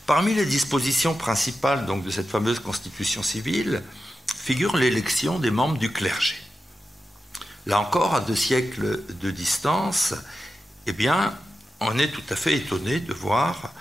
Parmi les dispositions principales donc, de cette fameuse constitution civile figure l'élection des membres du clergé. Là encore, à deux siècles de distance, eh bien, on est tout à fait étonné de voir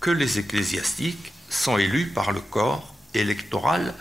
que les ecclésiastiques sont élus par le corps électoral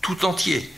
tout entier,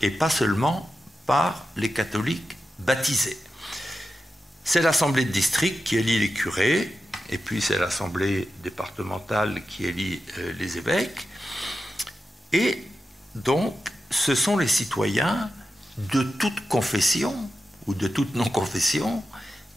et pas seulement par les catholiques baptisés. C'est l'assemblée de district qui élit les curés, et puis c'est l'assemblée départementale qui élit euh, les évêques, et donc ce sont les citoyens de toute confession ou de toute non-confession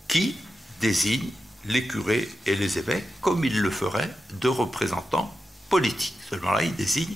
qui désignent les curés et les évêques comme ils le feraient de représentants politiques. Seulement là, ils désignent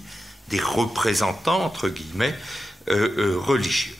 des représentants, entre guillemets, euh, euh, religieux.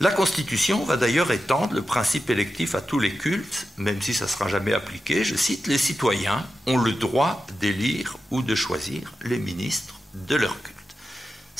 La Constitution va d'ailleurs étendre le principe électif à tous les cultes, même si ça ne sera jamais appliqué. Je cite, les citoyens ont le droit d'élire ou de choisir les ministres de leur culte.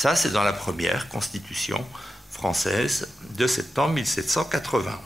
Ça, c'est dans la première Constitution française de septembre 1791.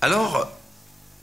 Alors,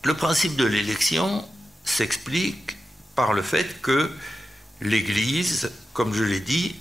le principe de l'élection s'explique par le fait que l'Église, comme je l'ai dit,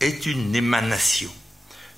est une émanation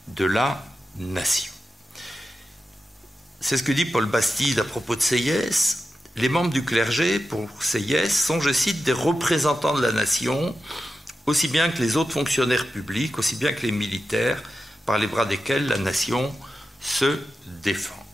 de la nation. C'est ce que dit Paul Bastide à propos de Seyès. Les membres du clergé, pour Seyès, sont, je cite, des représentants de la nation, aussi bien que les autres fonctionnaires publics, aussi bien que les militaires, par les bras desquels la nation se défend.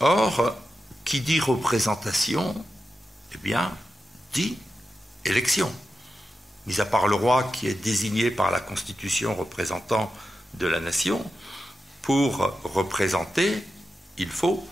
Or, qui dit représentation, eh bien, dit élection. Mis à part le roi qui est désigné par la Constitution représentant de la nation, pour représenter, il faut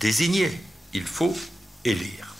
désigner, il faut élire.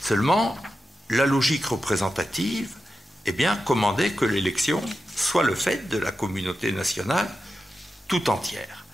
Seulement, la logique représentative, eh bien, commandait que l'élection soit le fait de la communauté nationale tout entière.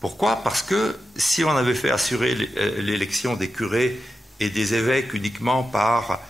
Pourquoi? Parce que si on avait fait assurer euh, l'élection des curés et des évêques uniquement par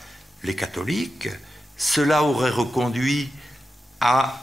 les catholiques, cela aurait reconduit à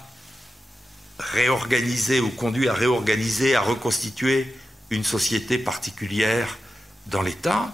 réorganiser ou conduit à réorganiser, à reconstituer une société particulière dans l'État.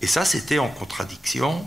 Et ça, c'était en contradiction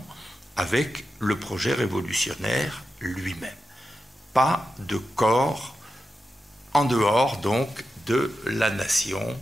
avec le projet révolutionnaire lui-même. Pas de corps en dehors donc de la nation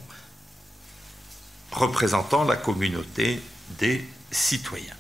représentant la communauté des citoyens.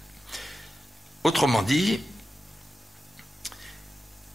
Autrement dit,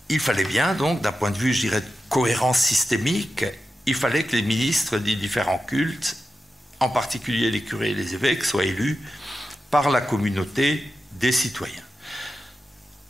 il fallait bien donc, d'un point de vue, je dirais, de cohérence systémique, il fallait que les ministres des différents cultes, en particulier les curés et les évêques, soient élus par la communauté des citoyens.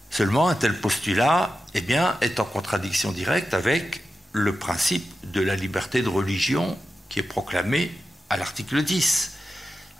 Seulement, un tel postulat eh est en contradiction directe avec le principe de la liberté de religion qui est proclamé à l'article 10.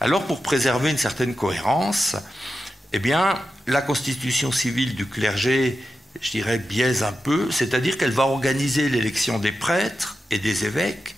Alors, pour préserver une certaine cohérence, eh la constitution civile du clergé, je dirais, biaise un peu, c'est-à-dire qu'elle va organiser l'élection des prêtres et des évêques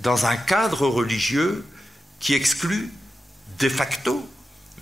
dans un cadre religieux qui exclut de facto,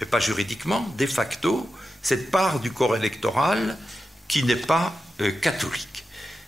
mais pas juridiquement, de facto, cette part du corps électoral qui n'est pas euh, catholique.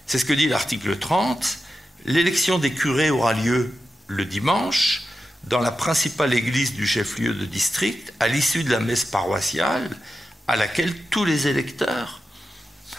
C'est ce que dit l'article 30. L'élection des curés aura lieu le dimanche dans la principale église du chef-lieu de district à l'issue de la messe paroissiale à laquelle tous les électeurs,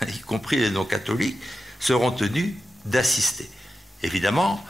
y compris les non-catholiques, seront tenus d'assister. Évidemment,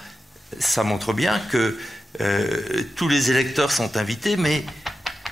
ça montre bien que euh, tous les électeurs sont invités, mais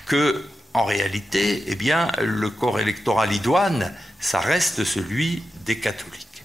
que, en réalité, eh le corps électoral idoine, ça reste celui des catholiques.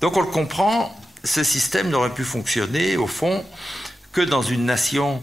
Donc on le comprend, ce système n'aurait pu fonctionner, au fond, que dans une nation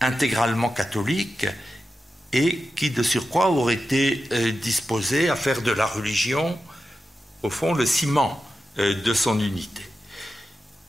intégralement catholique et qui, de surcroît, aurait été euh, disposée à faire de la religion, au fond, le ciment euh, de son unité.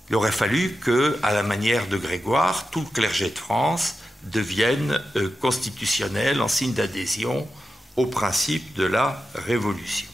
Il aurait fallu que, à la manière de Grégoire, tout le clergé de France devienne euh, constitutionnel en signe d'adhésion au principe de la Révolution.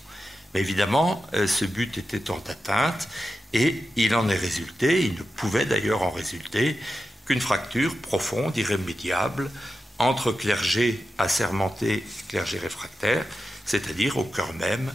Mais évidemment, ce but était hors d'atteinte et il en est résulté, il ne pouvait d'ailleurs en résulter, qu'une fracture profonde, irrémédiable, entre clergé assermenté et clergé réfractaire, c'est-à-dire au cœur même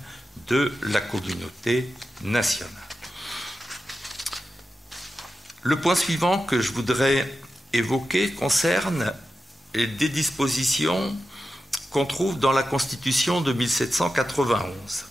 de la communauté nationale. Le point suivant que je voudrais évoquer concerne des dispositions qu'on trouve dans la Constitution de 1791.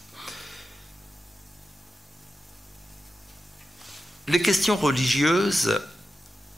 Les questions religieuses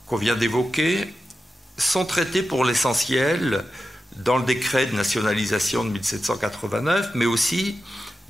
qu'on vient d'évoquer sont traitées pour l'essentiel dans le décret de nationalisation de 1789, mais aussi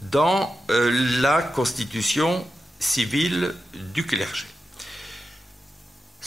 dans euh, la constitution civile du clergé.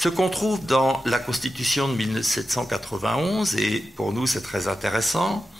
Ce qu'on trouve dans la constitution de 1791, et pour nous c'est très intéressant,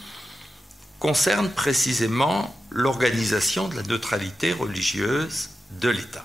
concerne précisément l'organisation de la neutralité religieuse de l'État.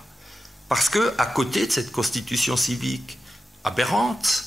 Parce que, à côté de cette constitution civique aberrante,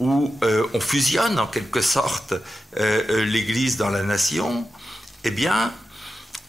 où euh, on fusionne en quelque sorte euh, euh, l'Église dans la nation, eh bien,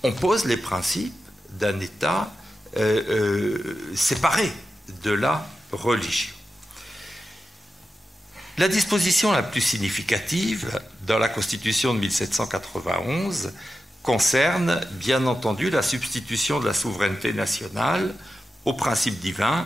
on pose les principes d'un État séparé de la religion. La disposition la plus significative dans la Constitution de 1791 concerne, bien entendu, la substitution de la souveraineté nationale au principe divin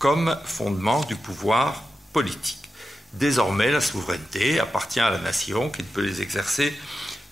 comme fondement du pouvoir politique. Désormais, la souveraineté appartient à la nation qui ne peut les exercer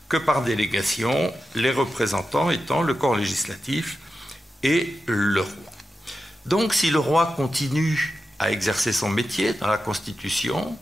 que par délégation, les représentants étant le corps législatif et le roi. Donc si le roi continue à exercer son métier dans la Constitution,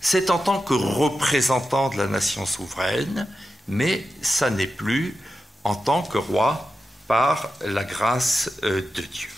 c'est en tant que représentant de la nation souveraine, mais ça n'est plus en tant que roi par la grâce euh, de Dieu.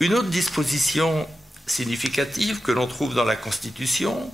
Une autre disposition significative que l'on trouve dans la Constitution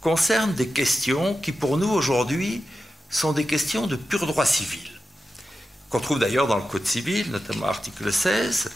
concerne des questions qui, pour nous aujourd'hui, sont des questions de pur droit civil, qu'on trouve d'ailleurs dans le Code civil, notamment article 16,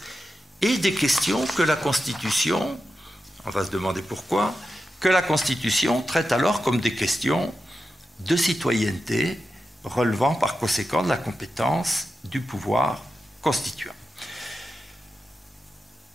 et des questions que la Constitution, on va se demander pourquoi, que la Constitution traite alors comme des questions de citoyenneté relevant par conséquent de la compétence du pouvoir constituant.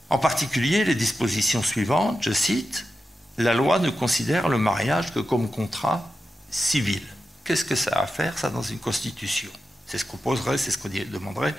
En particulier, les dispositions suivantes, je cite, La loi ne considère le mariage que comme contrat civil. Qu'est-ce que ça a à faire, ça, dans une constitution? C'est ce qu'on poserait, c'est ce qu'on demanderait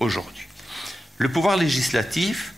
aujourd'hui. Le pouvoir législatif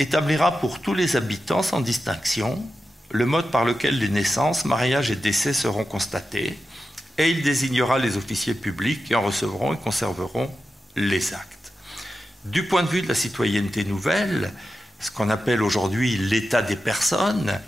établira pour tous les habitants, sans distinction, le mode par lequel les naissances, mariages et décès seront constatés, et il désignera les officiers publics qui en recevront et conserveront les actes. Du point de vue de la citoyenneté nouvelle, ce qu'on appelle aujourd'hui l'état des personnes,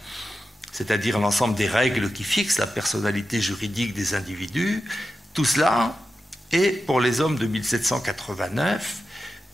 c'est-à-dire l'ensemble des règles qui fixent la personnalité juridique des individus, tout cela est pour les hommes de 1789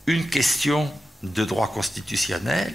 une question de droit constitutionnel,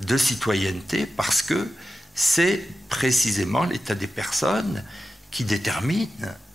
de citoyenneté, parce que c'est précisément l'état des personnes qui détermine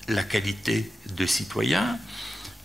la qualité de citoyen,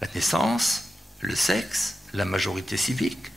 la naissance, le sexe, la majorité civique,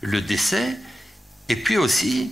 le décès, et puis aussi,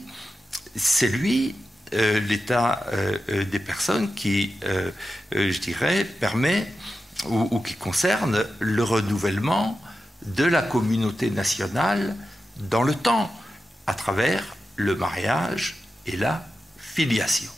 c'est lui, euh, l'état euh, euh, des personnes qui, je dirais, permet ou, qui concerne le renouvellement de la communauté nationale dans le temps, à travers le mariage et la filiation.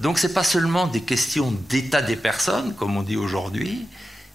Donc ce n'est pas seulement des questions d'état des personnes, comme on dit aujourd'hui,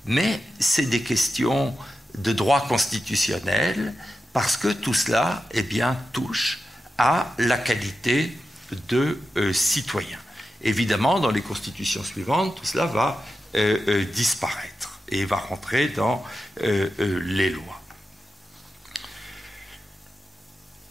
mais c'est des questions de droit constitutionnel, parce que tout cela eh bien, touche à la qualité de euh, citoyen. Évidemment, dans les constitutions suivantes, tout cela va euh, euh, disparaître et va rentrer dans les lois.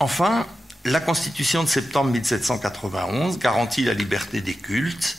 Enfin, la Constitution de septembre 1791 garantit la liberté des cultes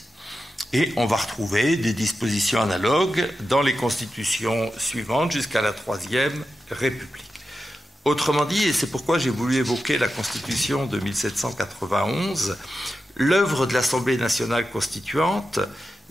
Et on va retrouver des dispositions analogues dans les constitutions suivantes jusqu'à la Troisième République. Autrement dit, et c'est pourquoi j'ai voulu évoquer la Constitution de 1791, l'œuvre de l'Assemblée nationale constituante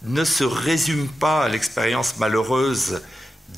ne se résume pas à l'expérience malheureuse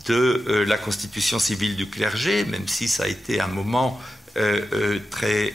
de euh, la constitution civile du clergé, même si ça a été un moment très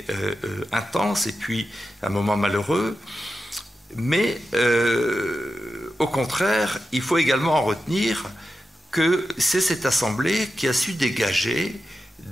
intense et puis un moment malheureux. Mais au contraire, il faut également en retenir que c'est cette Assemblée qui a su dégager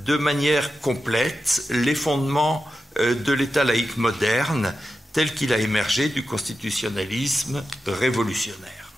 de manière complète les fondements de l'État laïque moderne tel qu'il a émergé du constitutionnalisme révolutionnaire.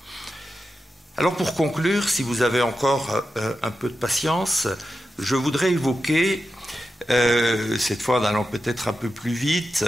Alors pour conclure, si vous avez encore euh, un peu de patience, je voudrais évoquer, euh, cette fois en allant peut-être un peu plus vite,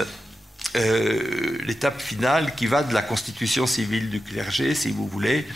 euh, l'étape finale qui va de la constitution civile du clergé, si vous voulez,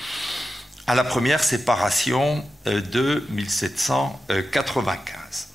à la première séparation de 1795.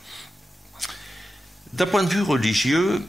D'un point de vue religieux,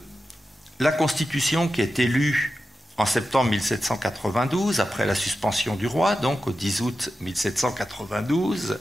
la Constitution qui est élue en septembre 1792, après la suspension du roi, donc au 10 août 1792,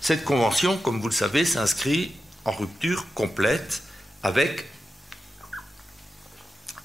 cette convention, comme vous le savez, s'inscrit en rupture complète avec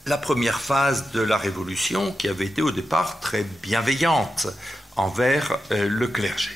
la première phase de la Révolution qui avait été au départ très bienveillante envers euh, le clergé.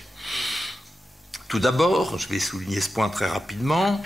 Tout d'abord, je vais souligner ce point très rapidement,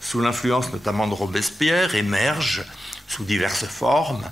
sous l'influence notamment de Robespierre, émerge, sous diverses formes,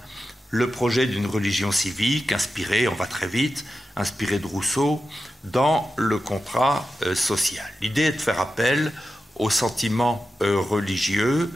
le projet d'une religion civique inspiré, on va très vite, inspiré de Rousseau, dans le contrat euh, social. L'idée est de faire appel aux sentiments euh, religieux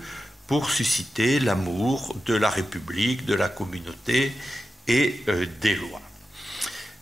pour susciter l'amour de la République, de la communauté et euh, des lois.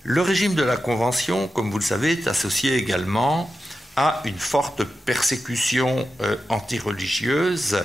Le régime de la Convention, comme vous le savez, est associé également à une forte persécution euh, antireligieuse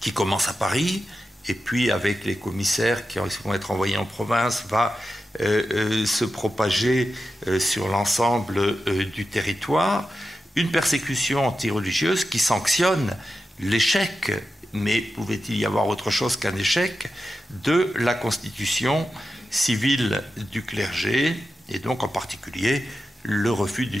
qui commence à Paris et puis avec les commissaires qui vont être envoyés en province va se propager sur l'ensemble du territoire. Une persécution antireligieuse qui sanctionne l'échec, mais pouvait-il y avoir autre chose qu'un échec, de la constitution civile du clergé, et donc en particulier le refus du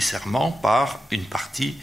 serment par une partie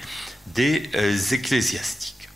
des euh, ecclésiastiques?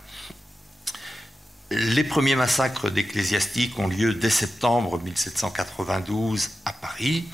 Les premiers massacres d'ecclésiastiques ont lieu dès septembre 1792 à Paris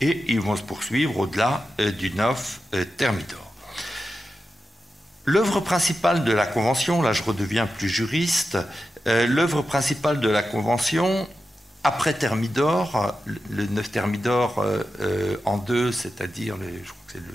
et ils vont se poursuivre au-delà euh, du 9 euh, Thermidor. L'œuvre principale de la Convention, là je redeviens plus juriste, l'œuvre principale de la Convention après Thermidor, le 9 Thermidor euh, euh, en deux, c'est-à-dire, je crois que c'est le,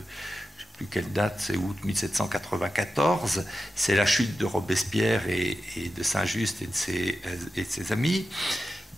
plus quelle date, c'est août 1794, c'est la chute de Robespierre et, de Saint-Just et, de ses, amis.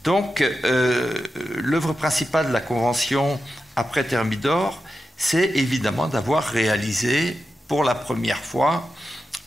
Donc, euh, l'œuvre principale de la Convention après Thermidor, c'est évidemment d'avoir réalisé pour la première fois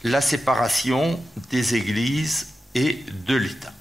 la séparation des églises et de l'État.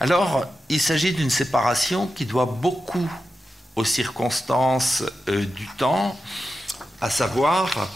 Alors, il s'agit d'une séparation qui doit beaucoup aux circonstances euh, du temps, à savoir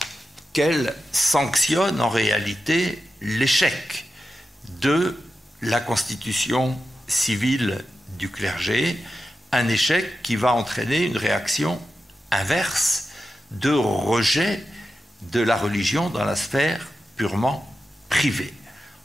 qu'elle sanctionne en réalité l'échec de la constitution civile du clergé, un échec qui va entraîner une réaction inverse de rejet de la religion dans la sphère purement privée.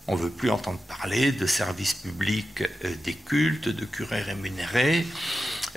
On ne veut plus entendre parler de services publics euh, des cultes, de curés rémunérés,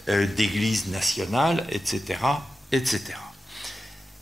euh, d'églises nationales, etc., etc.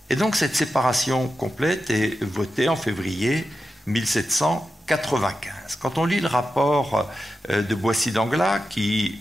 Et donc cette séparation complète est votée en février 1795. Quand on lit le rapport euh, de Boissy d'Anglas, qui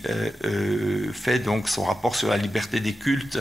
fait donc son rapport sur la liberté des cultes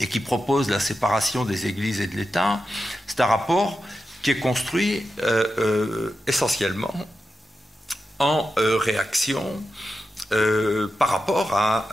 et qui propose la séparation des églises et de l'État, c'est un rapport qui est construit euh, euh, essentiellement en euh, réaction par rapport à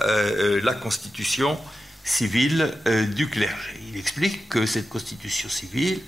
la constitution civile du clergé. Il explique que cette constitution civile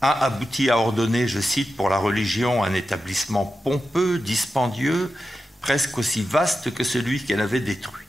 a abouti à ordonner, je cite, pour la religion un établissement pompeux, dispendieux, presque aussi vaste que celui qu'elle avait détruit.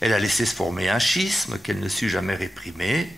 Elle a laissé se former un schisme qu'elle ne sut jamais réprimer,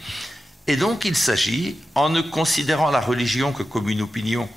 et donc il s'agit, en ne considérant la religion que comme une opinion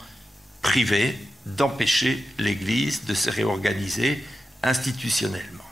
privée, d'empêcher l'Église de se réorganiser institutionnellement.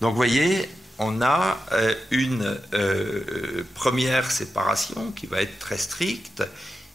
Donc vous voyez, on a euh, une euh, première séparation qui va être très stricte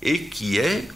et qui est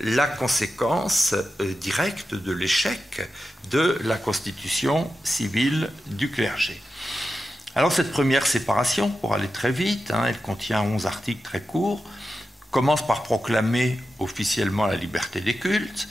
la conséquence euh, directe de l'échec de la constitution civile du clergé. Alors cette première séparation, pour aller très vite, hein, elle contient 11 articles très courts, commence par proclamer officiellement la liberté des cultes,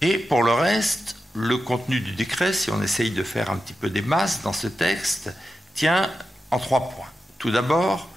et pour le reste, le contenu du décret, si on essaye de faire un petit peu des masses dans ce texte, tient en trois points. Tout d'abord,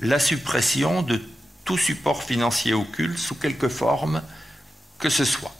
la suppression de tout support financier occulte sous quelque forme que ce soit.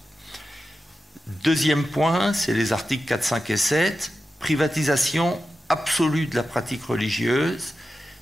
Deuxième point, c'est les articles 4, 5 et 7, privatisation absolue de la pratique religieuse.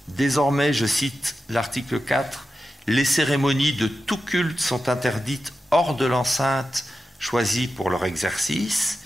Désormais, je cite l'article 4, les cérémonies de tout culte sont interdites hors de l'enceinte choisis pour leur exercice.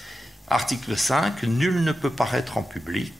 Article 5, nul ne peut paraître en public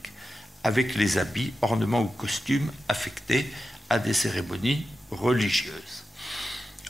avec les habits, ornements ou costumes affectés à des cérémonies religieuses.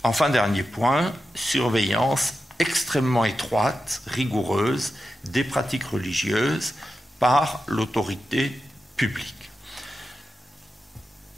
Enfin, dernier point, surveillance extrêmement étroite, rigoureuse des pratiques religieuses par l'autorité publique.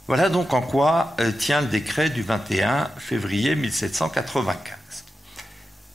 Voilà donc en quoi euh, tient le décret du 21 février 1795.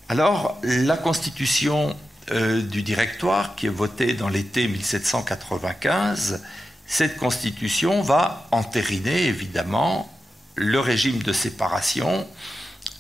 Alors, la constitution euh, du directoire, qui est votée dans l'été 1795, cette constitution va entériner évidemment le régime de séparation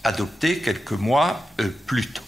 adopté quelques mois euh, plus tôt.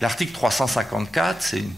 L'article 354, c'est une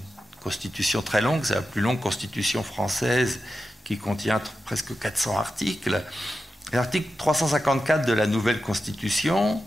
constitution très longue, c'est la plus longue constitution française qui contient presque 400 articles. L'article 354 de la nouvelle constitution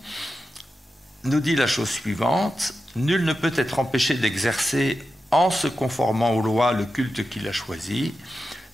nous dit la chose suivante, nul ne peut être empêché d'exercer en se conformant aux lois le culte qu'il a choisi,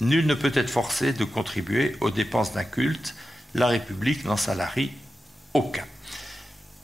nul ne peut être forcé de contribuer aux dépenses d'un culte, la République n'en salarie aucun.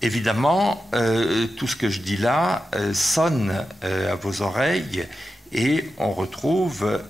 Évidemment, euh, tout ce que je dis là euh, sonne euh, à vos oreilles et on retrouve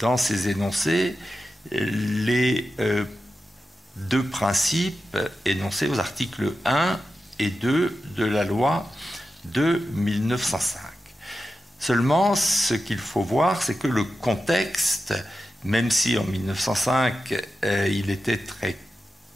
dans ces énoncés les deux principes énoncés aux articles 1 et 2 de la loi de 1905. Seulement, ce qu'il faut voir, c'est que le contexte, même si en 1905 euh, il était très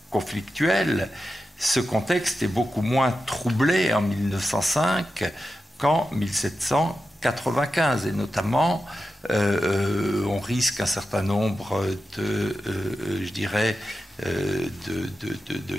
conflictuel, ce contexte est beaucoup moins troublé en 1905 qu'en 1795, et notamment euh, euh, on risque un certain nombre de, je dirais, euh,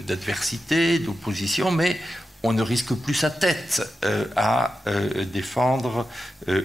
d'adversité, d'opposition, mais on ne risque plus sa tête euh, à euh, défendre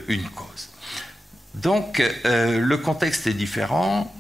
une cause. Donc le contexte est différent.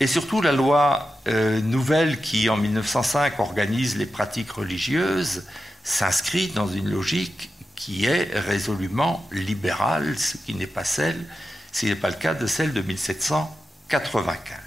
Et surtout, la loi nouvelle qui, en 1905, organise les pratiques religieuses s'inscrit dans une logique qui est résolument libérale, ce qui n'est pas celle, ce n'est pas le cas de celle de 1795.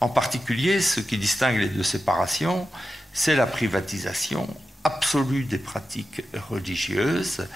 En particulier, ce qui distingue les deux séparations, c'est la privatisation absolue des pratiques religieuses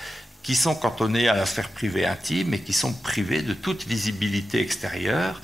qui sont cantonnées à la sphère privée intime et qui sont privées de toute visibilité extérieure,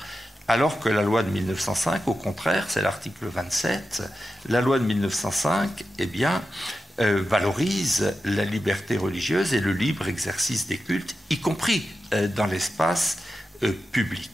alors que la loi de 1905, au contraire, c'est l'article 27, la loi de 1905, eh euh, valorise la liberté religieuse et le libre exercice des cultes, y compris euh, dans l'espace euh, public.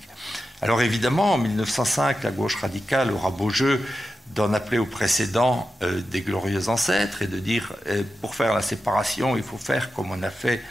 Alors évidemment, en 1905, la gauche radicale aura beau jeu d'en appeler au précédent des glorieux ancêtres et de dire pour faire la séparation, il faut faire comme on a fait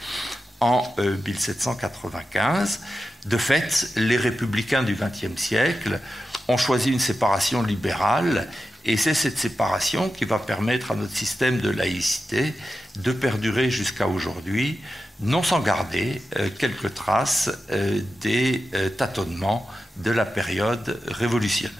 en 1795. De fait, les républicains du XXe siècle ont choisi une séparation libérale et c'est cette séparation qui va permettre à notre système de laïcité de perdurer jusqu'à aujourd'hui, non sans garder euh, quelques traces euh, des euh, tâtonnements de la période révolutionnaire.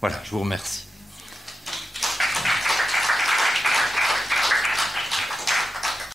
Voilà, je vous remercie.